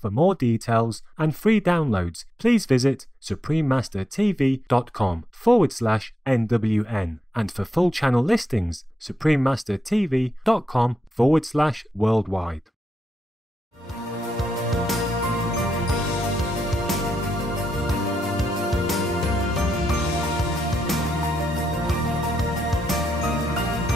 For more details and free downloads, please visit suprememastertv.com forward slash NWN. And for full channel listings, suprememastertv.com forward slash worldwide.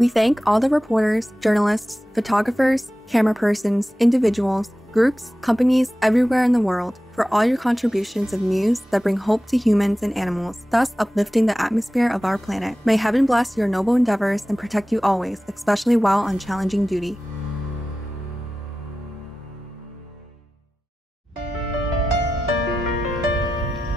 We thank all the reporters, journalists, photographers, camera persons, individuals, groups, companies everywhere in the world for all your contributions of news that bring hope to humans and animals, thus uplifting the atmosphere of our planet. May heaven bless your noble endeavors and protect you always, especially while on challenging duty.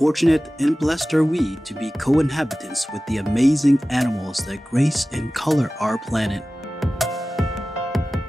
Fortunate and blessed are we to be co inhabitants with the amazing animals that grace and color our planet.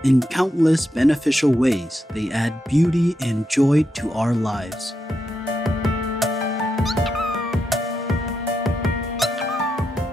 In countless beneficial ways, they add beauty and joy to our lives.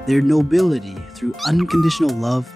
Their nobility through unconditional love,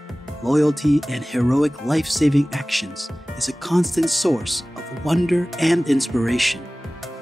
loyalty, and heroic life saving actions is a constant source of wonder and inspiration.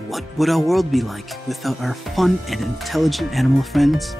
What would our world be like without our fun and intelligent animal friends?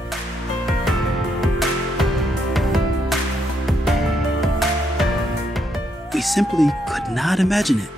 We simply could not imagine it.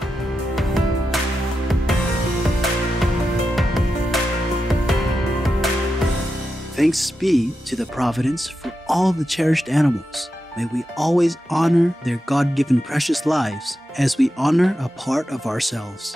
Thanks be to the Providence for all the cherished animals. May we always honor their God given precious lives as we honor a part of ourselves.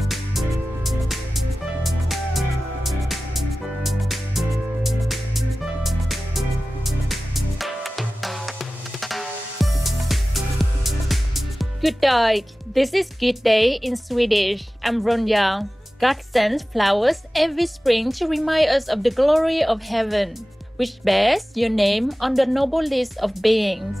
Day. This is Good Day in Swedish. I'm Ronja. God sends flowers every spring to remind us of the glory of heaven, which bears your name on the noble list of beings.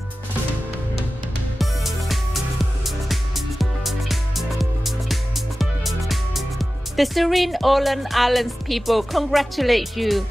The Serene Åland Islands people congratulate you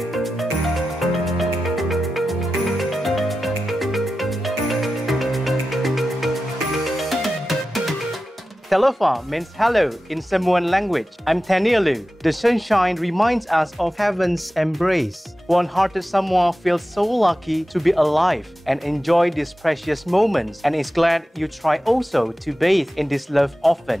Talofa means hello in Samoan language. I'm Tanielu. The sunshine reminds us of heaven's embrace. One-hearted Samoa feels so lucky to be alive and enjoy these precious moments and is glad you try also to bathe in this love often.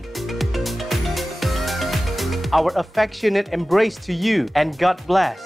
Our affectionate embrace to you and God bless.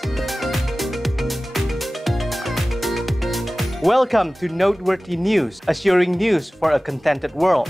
Welcome to Noteworthy News, assuring news for a contented world.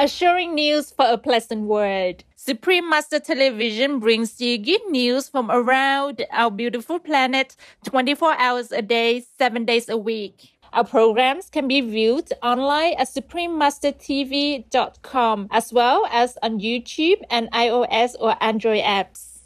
Assuring news for a pleasant world. Supreme Master Television brings you good news from around our beautiful planet 24 hours a day, 7 days a week. Our programs can be viewed online at suprememastertv.com as well as on YouTube and iOS or Android apps.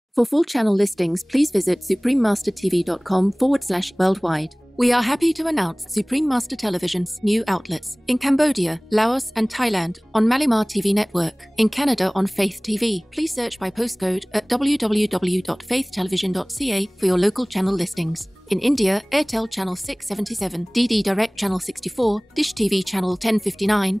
For full channel listings, please visit suprememastertv.com forward slash worldwide. We are happy to announce Supreme Master Television's new outlets in Cambodia, Laos, and Thailand on Malimar TV Network. In Canada on Faith TV. Please search by postcode at www.faithtelevision.ca for your local channel listings. In India, Airtel Channel 677, DD Direct Channel 64, Dish TV Channel 1059,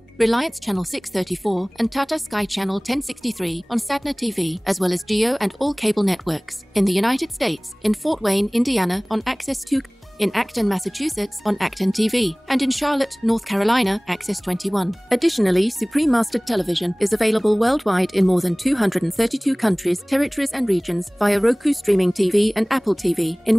Reliance Channel 634, and Tata Sky Channel 1063 on Sadhna TV, as well as Geo and all cable networks. In the United States, in Fort Wayne, Indiana, on Access 2 in Acton, Massachusetts on Acton TV, and in Charlotte, North Carolina, Access 21. Additionally, Supreme Master Television is available worldwide in more than 232 countries, territories, and regions via Roku streaming TV and Apple TV, in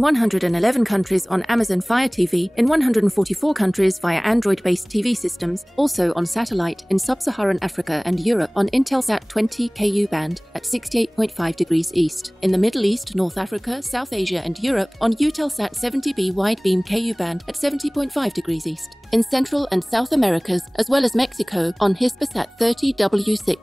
111 countries on Amazon Fire TV, in 144 countries via Android based TV systems, also on satellite in sub Saharan Africa and Europe on Intelsat 20 KU band at 68.5 degrees east, in the Middle East, North Africa, South Asia, and Europe on Eutelsat 70B wide beam KU band at 70.5 degrees east, in Central and South Americas, as well as Mexico on Hispasat 30W6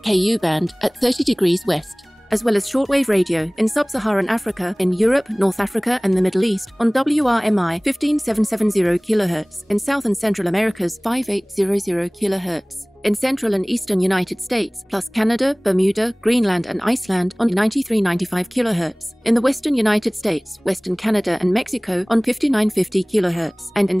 KU band at 30 degrees west as well as shortwave radio in sub Saharan Africa, in Europe, North Africa, and the Middle East on WRMI 15770 kHz, in South and Central Americas 5800 kHz in Central and Eastern United States, plus Canada, Bermuda, Greenland, and Iceland on 9395 kHz, in the Western United States, Western Canada, and Mexico on 5950 kHz, and in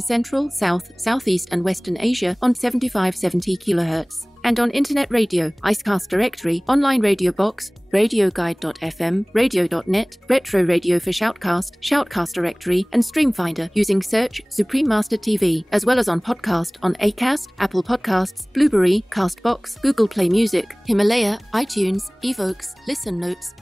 Central, South, Southeast, and Western Asia on 7570 kHz and on internet radio, Icecast Directory, online radio box, radioguide.fm, radio.net, retro radio for Shoutcast, Shoutcast Directory, and Streamfinder using search Supreme Master TV, as well as on podcast on Acast, Apple Podcasts, Blubrry, Castbox, Google Play Music, Himalaya, iTunes, Evokes, Listen Notes,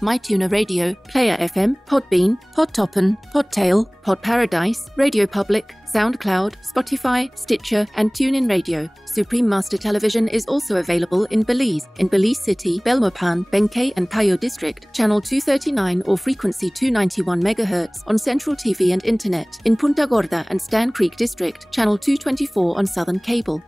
MyTuner Radio, Player FM, Podbean, Podtoppen, Podtail, Pod Paradise, Radio Public, SoundCloud, Spotify, Stitcher, and TuneIn Radio. Supreme Master Television is also available in Belize, in Belize City, Belmopan, Benque, and Cayo District, channel 239 or frequency 291 MHz on Central TV and Internet, in Punta Gorda and Stann Creek District, channel 224 on Southern Cable,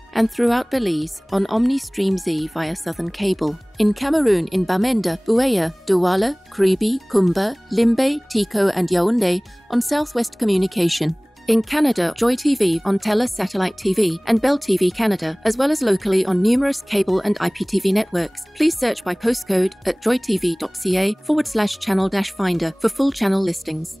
and throughout Belize on OmniStream Z via Southern Cable. In Cameroon, in Bamenda, Buea, Douala, Kribi, Kumba, Limbe, Tiko, and Yaoundé on Southwest Communication. In Canada, Joy TV on TELUS Satellite TV and Bell TV Canada, as well as locally on numerous cable and IPTV networks. Please search by postcode at joytv.ca forward slash channel dash finder for full channel listings.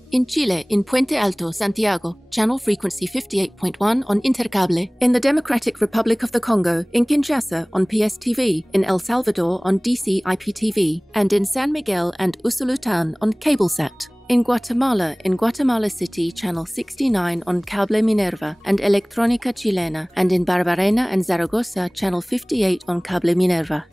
In Chile, in Puente Alto, Santiago, channel frequency 58.1 on Intercable. In the Democratic Republic of the Congo, in Kinshasa on PSTV, in El Salvador on DC IPTV, and in San Miguel and Usulután on CableSat. In Guatemala, in Guatemala City, channel 69 on Cable Minerva and Electrónica Chilena, and in Barberena and Zaragoza, channel 58 on Cable Minerva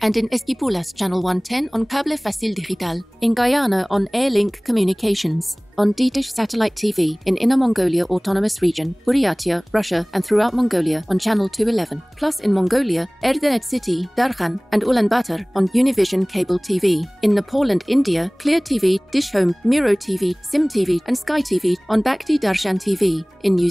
and in Esquipulas, channel 110 on Cable Facil Digital, in Guyana on Airlink Communications, on D-Dish Satellite TV in Inner Mongolia Autonomous Region, Buryatia, Russia, and throughout Mongolia on channel 211, plus in Mongolia, Erdenet City, Darkhan, and Ulaanbaatar on Univision Cable TV, in Nepal and India, Clear TV, Dish Home, Miro TV, Sim TV, and Sky TV on Bhakti Darshan TV, in New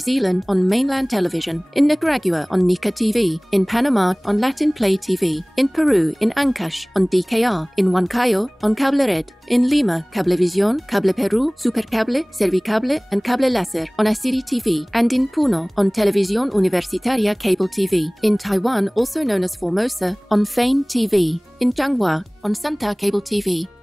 Zealand on Mainland Television, in Nicaragua on Nika TV, in Panama on Latin Play TV, in Peru in Ancash on DKR, in Huancayo on Cable Red, in Lima, Cablevisión, Cable Peru, Supercable, Servicable, and Cable Láser on Asiri TV, and in Puno on Televisión Universitaria Cable TV, in Taiwan, also known as Formosa, on Fane TV, in Changhua on Santa Cable TV,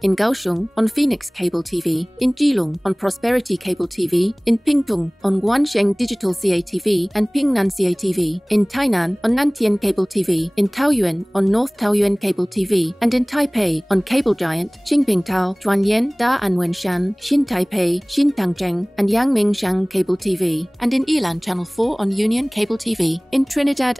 in Kaohsiung on Phoenix Cable TV, in Jilong on Prosperity Cable TV, in Pingtung on Guansheng Digital CATV and Pingnan CATV, in Tainan on Nantian Cable TV, in Taoyuan on North Taoyuan Cable TV, and in Taipei on Cable Giant, Qingpingtao, Zhuanyan, Da Anwenshan, Xin Taipei, Xin Tangzheng, and Yangmingshan Cable TV, and in Elan Channel 4 on Union Cable TV, in Trinidad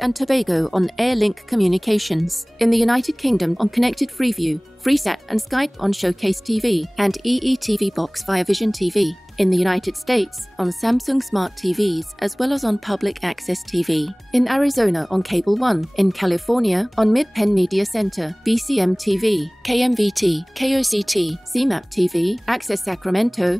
and Tobago on Airlink Communications, in the United Kingdom on Connected Freeview, FreeSat and Skype on Showcase TV, and EETV Box via Vision TV. In the United States, on Samsung Smart TVs, as well as on Public Access TV. In Arizona, on Cable One. In California, on MidPen Media Center, BCM TV, KMVT, KOCT, CMAP TV, Access Sacramento,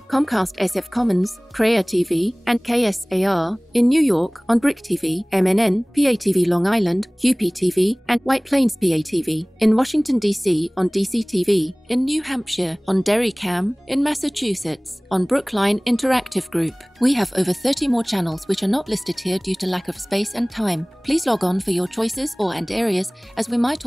Comcast SF Commons, Crea TV, and KSAR. In New York, on BRIC TV, MNN, PATV Long Island, QPTV, and White Plains PATV. In Washington, D.C., on DCTV. In New Hampshire, on Derrycam. In Massachusetts, on Brookline An interactive Group. We have over 30 more channels which are not listed here due to lack of space and time. Please log on for your choices or and areas as we might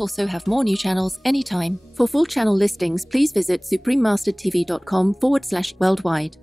also have more new channels anytime. For full channel listings, please visit suprememastertv.com forward slash worldwide.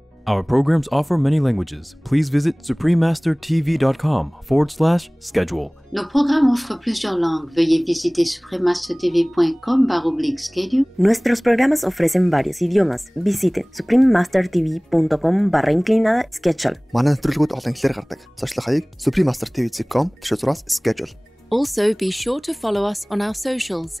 Our programs offer many languages. Please visit suprememastertv.com forward slash schedule. Nos programmes offrent plusieurs langues. Veuillez visiter suprememastertv.com oblique schedule. Nuestros programas ofrecen varios idiomas. Visite suprememastertv.com barra inclinada schedule. Манай нэвтрүүлгүүд олон хэлээр гардаг. Зочлох хаяг suprememastertv.com тгшүүрээс schedule. also, be sure to follow us on our socials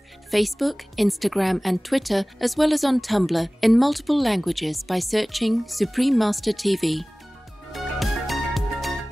Facebook, Instagram, and Twitter, as well as on Tumblr in multiple languages by searching Supreme Master TV.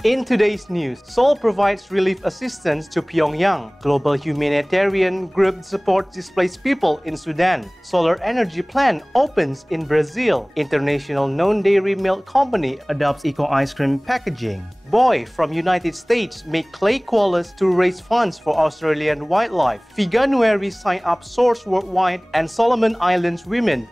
In today's news, Seoul provides relief assistance to Pyongyang. Global humanitarian group supports displaced people in Sudan. Solar energy plant opens in Brazil. International non-dairy milk company adopts eco ice cream packaging. Boy from United States make clay koalas to raise funds for Australian wildlife. Veganuary sign up source worldwide and Solomon Islands women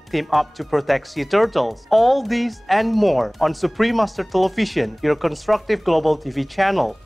team up to protect sea turtles. All these and more on Supreme Master Television, your constructive global TV channel.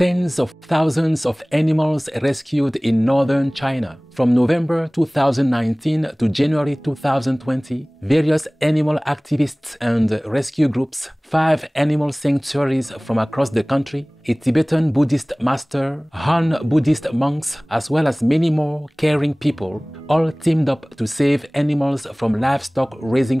Tens of thousands of animals rescued in northern China. From November 2019 to January 2020, various animal activists and rescue groups, five animal sanctuaries from across the country, a Tibetan Buddhist master, Han Buddhist monks, as well as many more caring people, all teamed up to save animals from livestock raising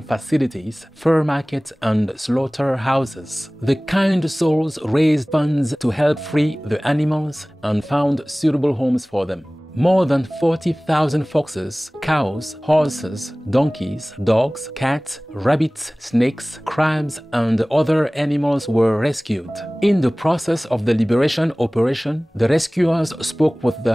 facilities, fur markets, and slaughterhouses. The kind souls raised funds to help free the animals and found suitable homes for them. More than 40,000 foxes, cows, horses, donkeys, dogs, cats, rabbits, snakes, crabs, and other animals were rescued. In the process of the liberation operation, the rescuers spoke with the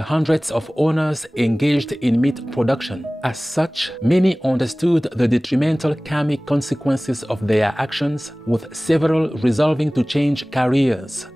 hundreds of owners engaged in meat production. As such, many understood the detrimental karmic consequences of their actions, with several resolving to change careers.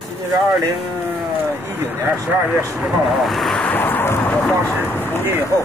我发誓，从今以后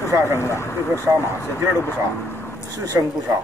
不杀生了，就说杀马，小鸡儿都不杀，是生不杀，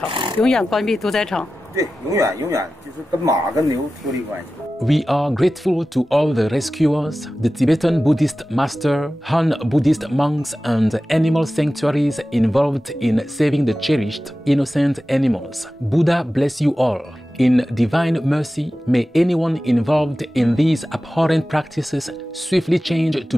杀，永远关闭屠宰场。对，永远永远就是跟马跟牛脱离关系。We are grateful to all the rescuers, the Tibetan Buddhist master, Han Buddhist monks, and animal sanctuaries involved in saving the cherished, innocent animals. Buddha bless you all. In divine mercy, may anyone involved in these abhorrent practices swiftly change to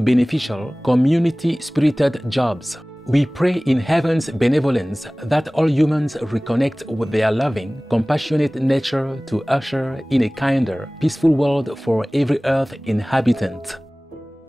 beneficial, community spirited jobs. We pray in heaven's benevolence that all humans reconnect with their loving, compassionate nature to usher in a kinder, peaceful world for every earth inhabitant.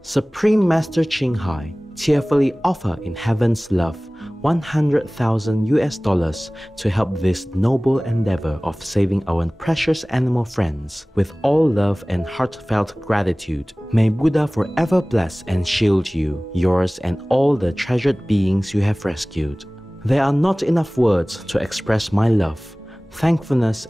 Supreme Master Ching Hai cheerfully offer in heaven's love 100,000 US dollars to help this noble endeavor of saving our precious animal friends. With all love and heartfelt gratitude, may Buddha forever bless and shield you, yours, and all the treasured beings you have rescued. There are not enough words to express my love, thankfulness,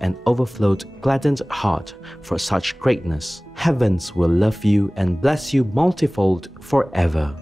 and overflowed gladdened heart for such greatness. Heavens will love you and bless you multifold forever.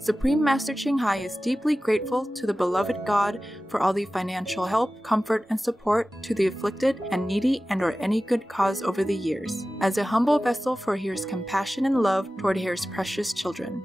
Supreme Master Ching Hai is deeply grateful to the beloved God for all the financial help, comfort, and support to the afflicted and needy and or any good cause over the years, as a humble vessel for His compassion and love toward His precious children.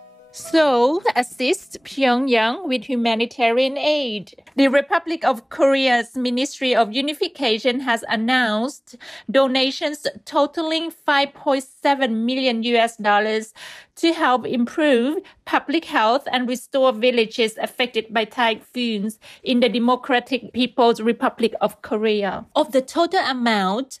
Seoul assists Pyongyang with humanitarian aid. The Republic of Korea's Ministry of Unification has announced donations totaling 5.7 million US dollars to help improve public health and restore villages affected by typhoons in the Democratic People's Republic of Korea. Of the total amount,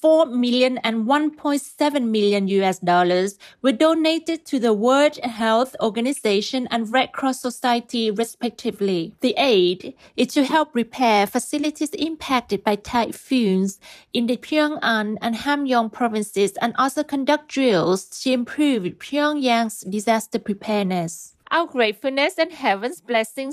4 million and 1.7 million US dollars were donated to the World Health Organization and Red Cross Society respectively. The aid is to help repair facilities impacted by typhoons in the Pyongan and Hamgyong provinces and also conduct drills to improve Pyongyang's disaster preparedness. Our gratefulness and heaven's blessing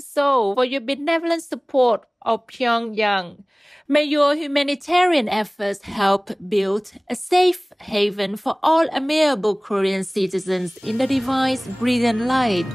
so for your benevolent support of Pyongyang. May your humanitarian efforts help build a safe haven for all amiable Korean citizens in the divine's brilliant light.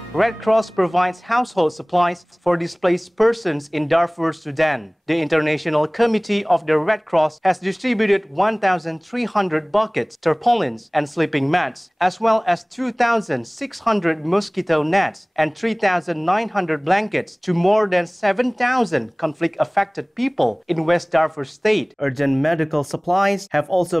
Red Cross provides household supplies for displaced persons in Darfur, Sudan. The International Committee of the Red Cross has distributed 1,300 buckets, tarpaulins, and sleeping mats, as well as 2,600 mosquito nets and 3,900 blankets to more than 7,000 conflict-affected people in West Darfur State. Urgent medical supplies have also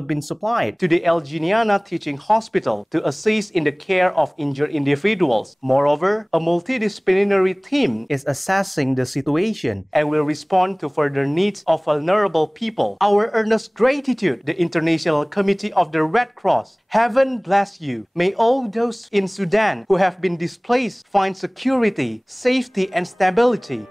been supplied to the El Geneina Teaching Hospital to assist in the care of injured individuals. Moreover, a multidisciplinary team is assessing the situation and will respond to further needs of vulnerable people. Our earnest gratitude, the International Committee of the Red Cross. Heaven bless you. May all those in Sudan who have been displaced find security, safety, and stability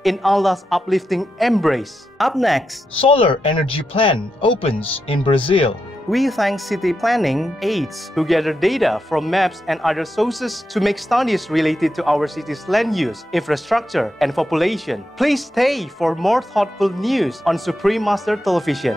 in Allah's uplifting embrace. Up next, solar energy plan opens in Brazil. We thank City Planning aids who gather data from maps and other sources to make studies related to our city's land use, infrastructure, and population. Please stay for more thoughtful news on Supreme Master Television.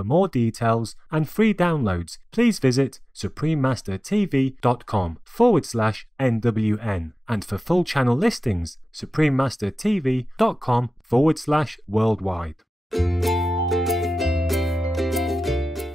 For more details and free downloads, please visit suprememastertv.com forward slash NWN. And for full channel listings, suprememastertv.com forward slash worldwide.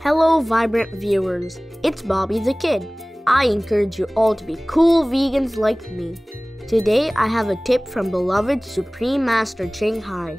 Hello, vibrant viewers. It's Bobby the Kid. I encourage you all to be cool vegans like me. Today, I have a tip from beloved Supreme Master Ching Hai.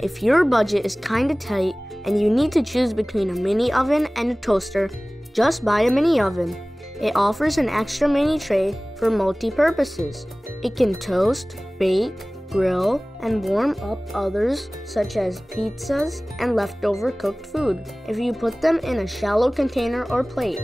If your budget is kinda tight and you need to choose between a mini oven and a toaster, just buy a mini oven. It offers an extra mini tray for multi purposes. It can toast, bake, grill, and warm up others such as pizzas and leftover cooked food if you put them in a shallow container or plate.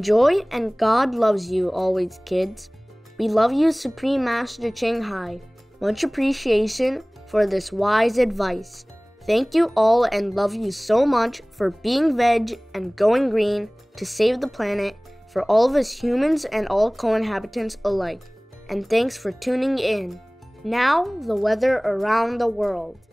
Enjoy and God loves you always, kids. We love you, Supreme Master Ching Hai. Much appreciation for this wise advice. Thank you all and love you so much for being veg and going green to save the planet for all of us humans and all co inhabitants alike. And thanks for tuning in. Now, the weather around the world.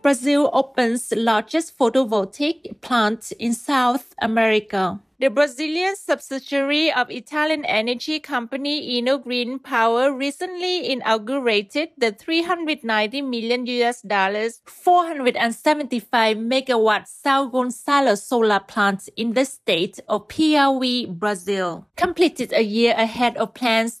Brazil opens largest photovoltaic plant in South America. The Brazilian subsidiary of Italian energy company Enel Green Power recently inaugurated the 390 million US dollars 475 megawatt São Gonçalo solar plant in the state of Piauí, Brazil. Completed a year ahead of plans,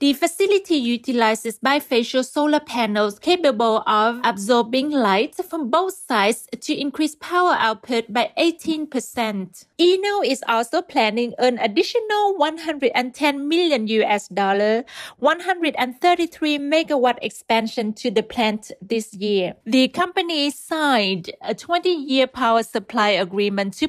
the facility utilizes bifacial solar panels capable of absorbing light from both sides to increase power output by 18%. Enel is also planning an additional 110 million US dollar, 133 megawatt expansion to the plant this year. The company signed a 20-year power supply agreement to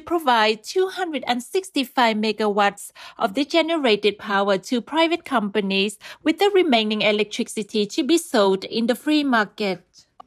provide 265 megawatts of the generated power to private companies with the remaining electricity to be sold in the free market.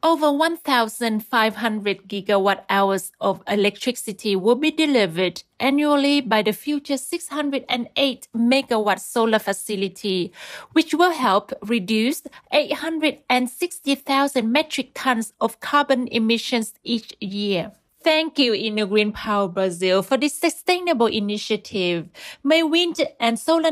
Over 1,500 gigawatt hours of electricity will be delivered annually by the future 608 megawatt solar facility, which will help reduce 860,000 metric tons of carbon emissions each year. Thank you, Enel Green Power Brazil, for this sustainable initiative. May wind and solar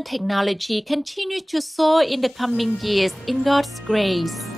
technology continue to soar in the coming years in God's grace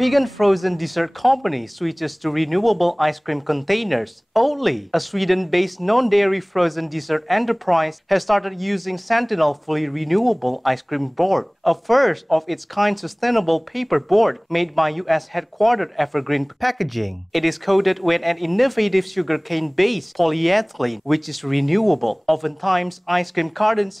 vegan frozen dessert company switches to renewable ice cream containers. Oatly, a Sweden-based non-dairy frozen dessert enterprise, has started using Sentinel fully renewable ice cream board, a first of its kind sustainable paper board made by US headquartered Evergreen Packaging. It is coated with an innovative sugarcane-based polyethylene, which is renewable. Oftentimes, ice cream cartons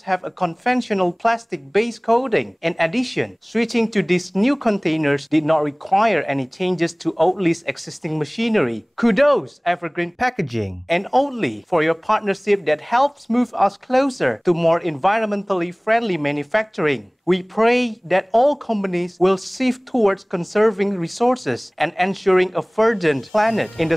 have a conventional plastic-based coating. In addition, switching to these new containers did not require require any changes to Oatly's existing machinery. Kudos, Evergreen Packaging, and Oatly for your partnership that helps move us closer to more environmentally friendly manufacturing. We pray that all companies will shift towards conserving resources and ensuring a verdant planet in the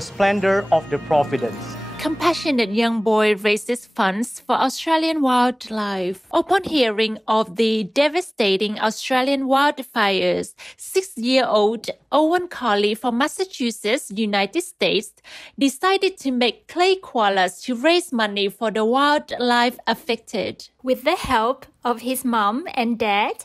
splendor of the providence compassionate young boy raises funds for Australian wildlife. Upon hearing of the devastating Australian wildfires, six-year-old Owen Colley from Massachusetts, United States, decided to make clay koalas to raise money for the wildlife affected. With the help of his mom and dad,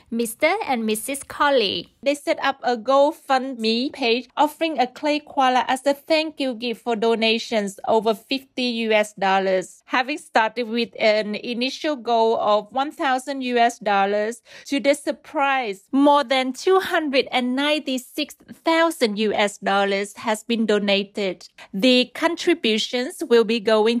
Mr. and Mrs. Colley. They set up a GoFundMe page offering a clay koala as a thank you gift for donations over 50 US dollars. Having started with an initial goal of 1000 US dollars to the surprise, more than 296,000 US dollars has been donated. The contributions will be going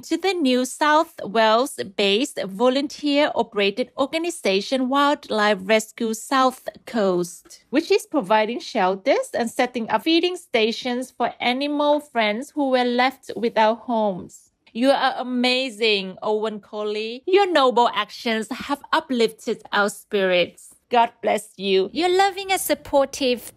to the New South Wales based volunteer operated organization Wildlife Rescue South Coast, which is providing shelters and setting up feeding stations for animal friends who were left without homes. You are amazing, Owen Colley. Your noble actions have uplifted our spirits. God bless you. You're loving and supportive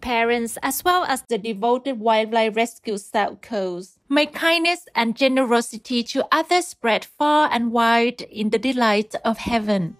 parents as well as the devoted Wildlife Rescue South Coast. May kindness and generosity to others spread far and wide in the delight of heaven.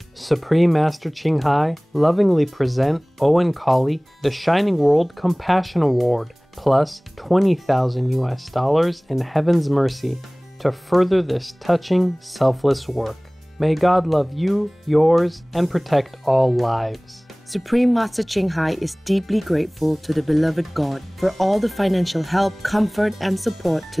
Supreme Master Ching Hai lovingly present Owen Colley the Shining World Compassion Award plus 20,000 US dollars in Heaven's mercy to further this touching, selfless work. May God love you, yours, and protect all lives. Supreme Master Ching Hai is deeply grateful to the beloved God for all the financial help, comfort, and support to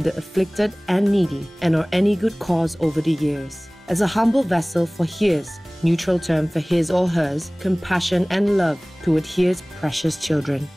the afflicted and needy, and or any good cause over the years. As a humble vessel for His, neutral term for his or hers, compassion and love toward his precious children.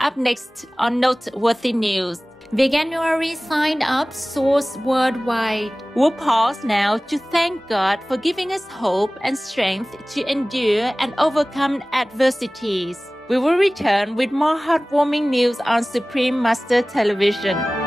Up next on Noteworthy News. Veganuary signed up source worldwide. We'll pause now to thank God for giving us hope and strength to endure and overcome adversities. We will return with more heartwarming news on Supreme Master Television.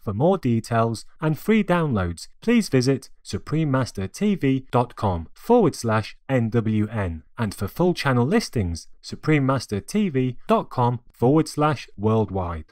For more details and free downloads, please visit suprememastertv.com forward slash NWN. And for full channel listings, suprememastertv.com forward slash worldwide.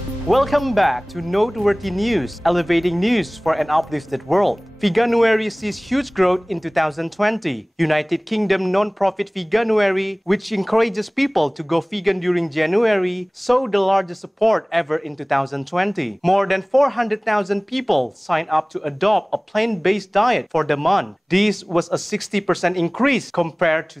Welcome back to Noteworthy News, elevating news for an uplifted world. Veganuary sees huge growth in 2020. United Kingdom non-profit Veganuary, which encourages people to go vegan during January, saw the largest support ever in 2020. More than 400,000 people signed up to adopt a plant-based diet for the month. This was a 60% increase compared to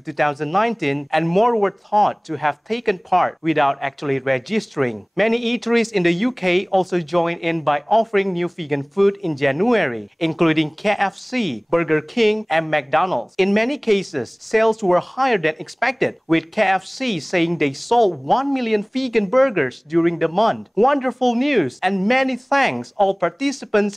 2019 and more were thought to have taken part without actually registering. Many eateries in the UK also joined in by offering new vegan food in January, including KFC, Burger King, and McDonald's. In many cases, sales were higher than expected, with KFC saying they sold 1 million vegan burgers during the month. Wonderful news, and many thanks all participants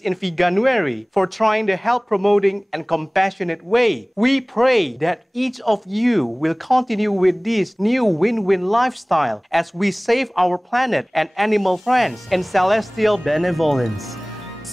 in Veganuary for trying to help promoting and compassionate way. We pray that each of you will continue with this new win-win lifestyle as we save our planet and animal friends and celestial benevolence.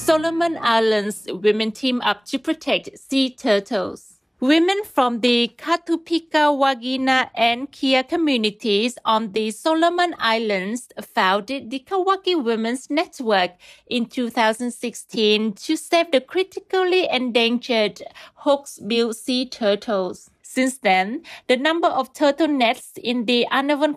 Solomon Islands women team up to protect sea turtles. Women from the Katupika, Wagina, and Kia communities on the Solomon Islands founded the Kawaki Women's Network in 2016 to save the critically endangered hawksbill sea turtles. Since then, the number of turtle nests in the Arnavon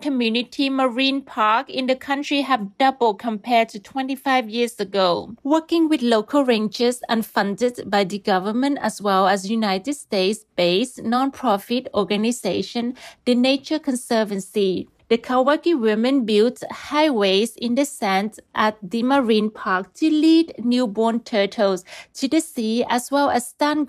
Community Marine Park in the country have doubled compared to 25 years ago. Working with local rangers and funded by the government as well as United States-based nonprofit organization, the Nature Conservancy, the Kawaki women built highways in the sand at the marine park to lead newborn turtles to the sea as well as stand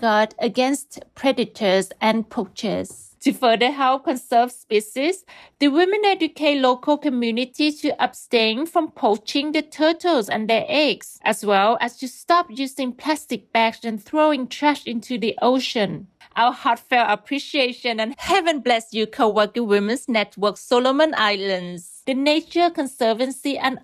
guard against predators and poachers. To further help conserve species, the women educate local communities to abstain from poaching the turtles and their eggs, as well as to stop using plastic bags and throwing trash into the ocean. Our heartfelt appreciation and heaven bless you, Kawaki Women's Network Solomon Islands, the Nature Conservancy, and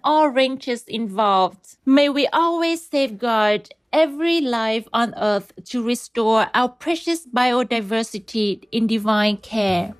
all rangers involved. May we always safeguard every life on earth to restore our precious biodiversity in divine care.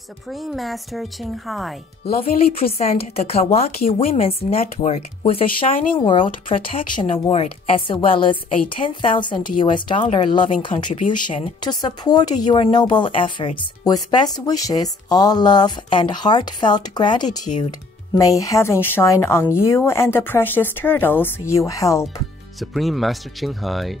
Supreme Master Ching Hai lovingly present the Kawaki Women's Network with a Shining World Protection Award as well as a 10,000 US dollar loving contribution to support your noble efforts. With best wishes, all love and heartfelt gratitude. May heaven shine on you and the precious turtles you help. Supreme Master Ching Hai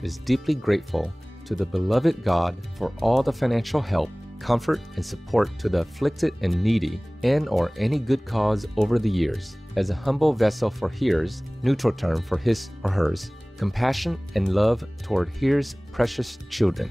is deeply grateful to the beloved God for all the financial help comfort and support to the afflicted and needy and or any good cause over the years as a humble vessel for hers neutral term for his or hers compassion and love toward his precious children.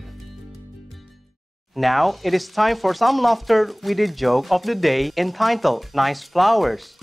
Now it is time for some laughter with a joke of the day entitled nice flowers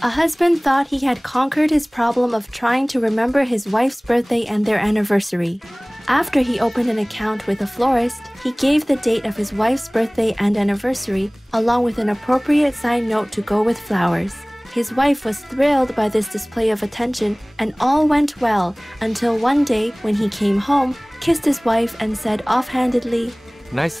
a husband thought he had conquered his problem of trying to remember his wife's birthday and their anniversary. After he opened an account with a florist, he gave the date of his wife's birthday and anniversary, along with an appropriate side note to go with flowers. His wife was thrilled by this display of attention, and all went well until one day when he came home, kissed his wife, and said offhandedly, Nice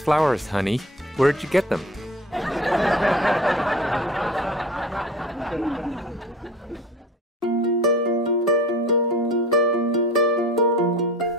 flowers, honey. Where'd you get them?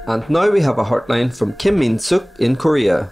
And now we have a hotline from Kim Min-suk in Korea.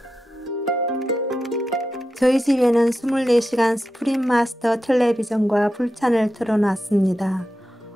저희 집에는 24시간 스프린 마스터 텔레비전과 불찬을 틀어놨습니다.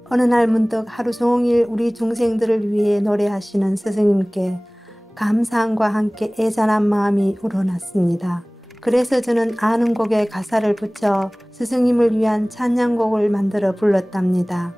어느 날 문득 하루 종일 우리 중생들을 위해 노래하시는 스승님께 감사함과 함께 애잔한 마음이 우러났습니다. 그래서 저는 아는 곡에 가사를 붙여 스승님을 위한 찬양곡을 만들어 불렀답니다.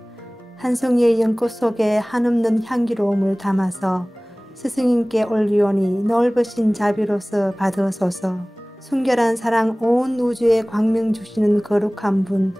한 송이의 연꽃 속에 한없는 향기로움을 담아서 스승님께 올리오니 넓으신 자비로서 받으소서 순결한 사랑 온 우주에 광명 주시는 거룩한 분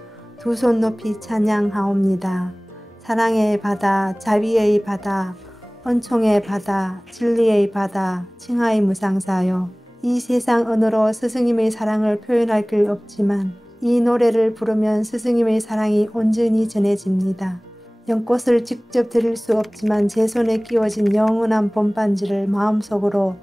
두 손 높이 찬양하옵니다. 사랑의 바다, 자비의 바다,恩총의 바다, 진리의 바다, 칭하의 무상사요. 이 세상 언어로 스승님의 사랑을 표현할 길 없지만 이 노래를 부르면 스승님의 사랑이 온전히 전해집니다. 연꽃을 직접 드릴 수 없지만 제 손에 끼워진 영원한 봄반지를 마음속으로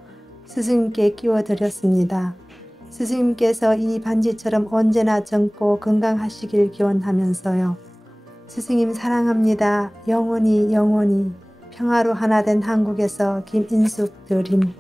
스승님께 끼워드렸습니다. 스승님께서 이 반지처럼 언제나 젊고 건강하시길 기원하면서요. 스승님 사랑합니다. 영원히 영원히 평화로 하나 된 한국에서 김인숙 드림.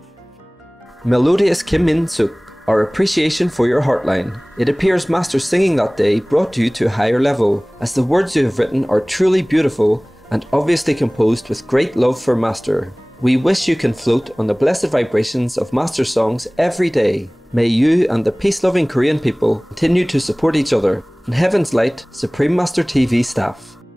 Min Suk, our appreciation for your heartline. It appears Master singing that day brought you to a higher level, as the words you have written are truly beautiful and obviously composed with great love for Master. We wish you can float on the blessed vibrations of Master songs every day. May you and the peace loving Korean people continue to support each other. In Heaven's Light, Supreme Master TV staff.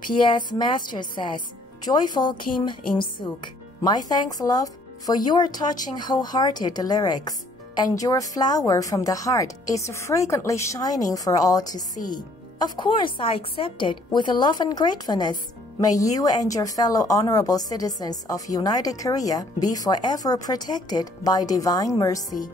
P.S. Master says, Joyful Kim In Suk, my thanks, love, for your touching wholehearted lyrics, and your flower from the heart is frequently shining for all to see. Of course, I accept it with love and gratefulness. May you and your fellow honorable citizens of United Korea be forever protected by divine mercy.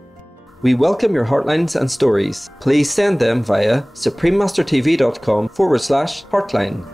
We welcome your heartlines and stories. Please send them via suprememastertv.com forward slash heartline.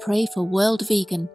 Pray for World Vegan.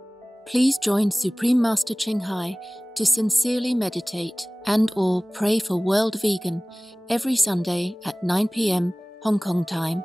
Please join Supreme Master Ching Hai to sincerely meditate and or pray for World Vegan every Sunday at 9 p.m. Hong Kong time.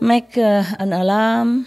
Make uh, an alarm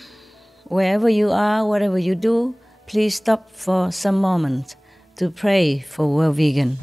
wherever you are, whatever you do. Please stop for some moment to pray for World Vegan.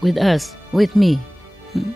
With us, with me. Hmm?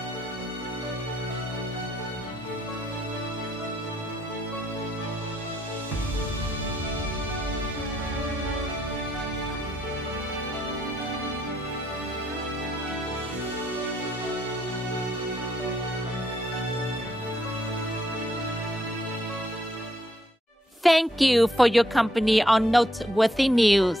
Thank you for your company on Noteworthy News.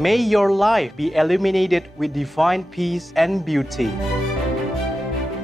May your life be illuminated with divine peace and beauty.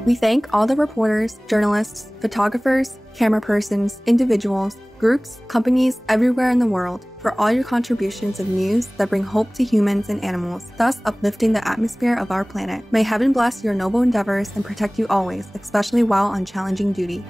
We thank all the reporters, journalists, photographers, camera persons, individuals, groups, companies everywhere in the world for all your contributions of news that bring hope to humans and animals, thus uplifting the atmosphere of our planet. May heaven bless your noble endeavors and protect you always, especially while on challenging duty.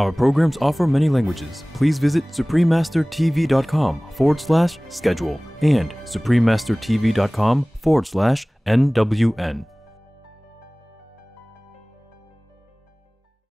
Our programs offer many languages. Please visit suprememastertv.com forward slash schedule and suprememastertv.com forward slash NWN.